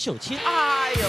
秀清。哎呦，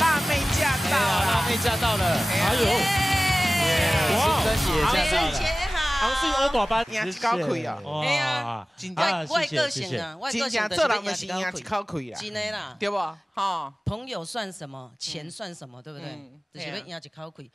辣妹驾到辣了，妹驾到了，哎呦，耶哇新专辑也好加到了。姐唐好，顺欧大班，赢一口气啊！哇哎呀真啊我我的个谢谢谢谢性啊，我的真个性正做人就是赢一口气啦，真的啦，对不？哈，朋友算什么？钱算什么？对不对嗯？就是要赢一口气。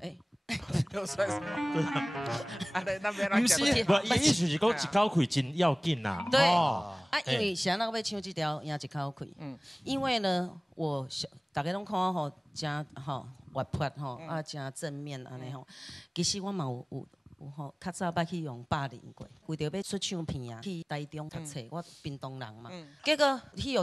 哎，又算什么？啊，那那边乱讲不是不，意意思是讲一口气真要紧呐。对哦啊，因为想那个要唱这条也一口气。嗯嗯，因为呢，我小大家拢看我吼，真吼活泼吼，嗯啊真正面安尼吼。其实我嘛有有有吼，较早捌去用霸凌过，为着要出唱片啊，去台中读册，我屏东人嘛。嗯结果去有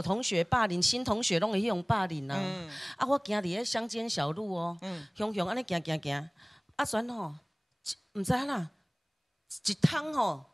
同学霸凌，新同学拢会去用霸凌啊。嗯啊，我行伫咧乡间小路哦，嗯雄雄安尼行行行，啊转吼，毋知影啦，一桶吼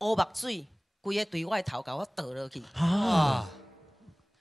乌目水，规个对我的头甲我倒落去。啊，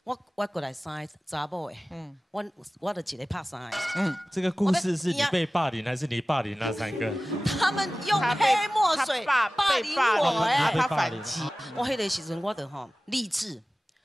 我我过来三个查某的，嗯。我我就一个拍三个，嗯，这个故事是你被霸凌还是你霸凌那三个？他们用黑墨水他霸凌我诶。他反击，我迄个时阵我就吼励志，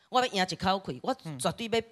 我要赢一口气，我绝对要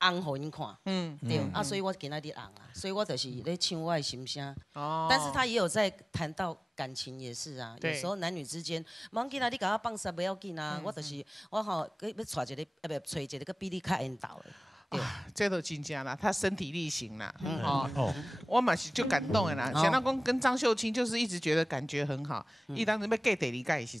红互因看。嗯，对，啊，所以我今仔日红啊，所以我就是咧唱我的心声。哦但是他也有在谈到感情，也是啊，有时候男女之间，冇要紧啊，你甲我放杀不要紧啊，我就是我吼要要找一个，啊不找一个个比你较缘投的。对，这都真正啦，他身体力行啦，哦，我嘛是就感动的啦。哦想到讲跟张秀清就是一直觉得感觉很好，伊当时要嫁第二届的时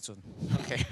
阵，OK，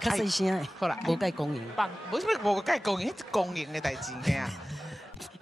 较细声。的，好啦，无盖公营。棒，不是无盖公营，是公营的代志，嘿啊。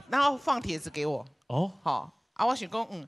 然后放帖子给我，哦，吼，啊，我想讲，嗯，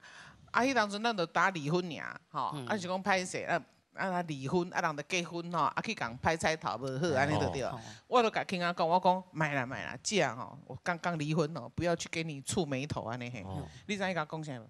啊，迄当阵咱就打离婚尔，吼，嗯。啊是讲歹势，啊啊离婚，啊人就结婚吼，啊去共歹彩头无好，安尼就对。我都甲听仔讲，我讲买啦买啦，这样吼，我刚刚离婚哦，不要去给你触眉头安尼嘿。哦。你知影伊甲我讲啥无？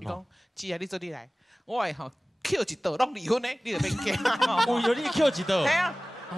伊讲，姐啊，你做你来，我会吼扣一道拢离婚的，你就免惊。哦，有你 Q 一道系，啊，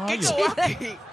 结果我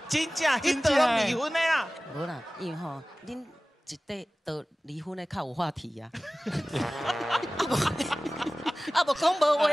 真正一道拢离婚的啦。无啦，因为吼，恁一对都离婚的较有话题啊。啊无讲无话。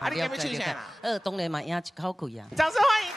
啊，你今要唱啥啦？呃，当然嘛赢一口气啊。掌声欢迎。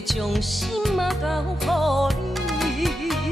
将心啊交予你？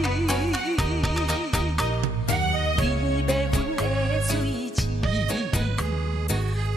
你要阮的水质，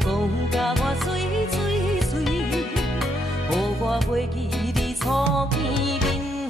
讲甲我水水水，予我袂记你初见面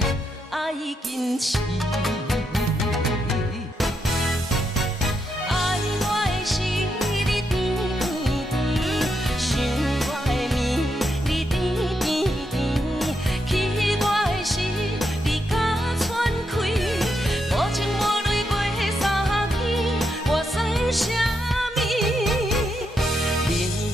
爱坚持。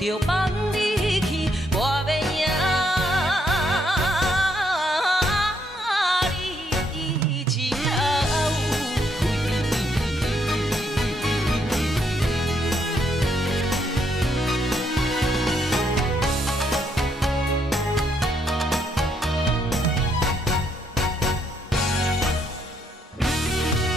再想你，若无感情就放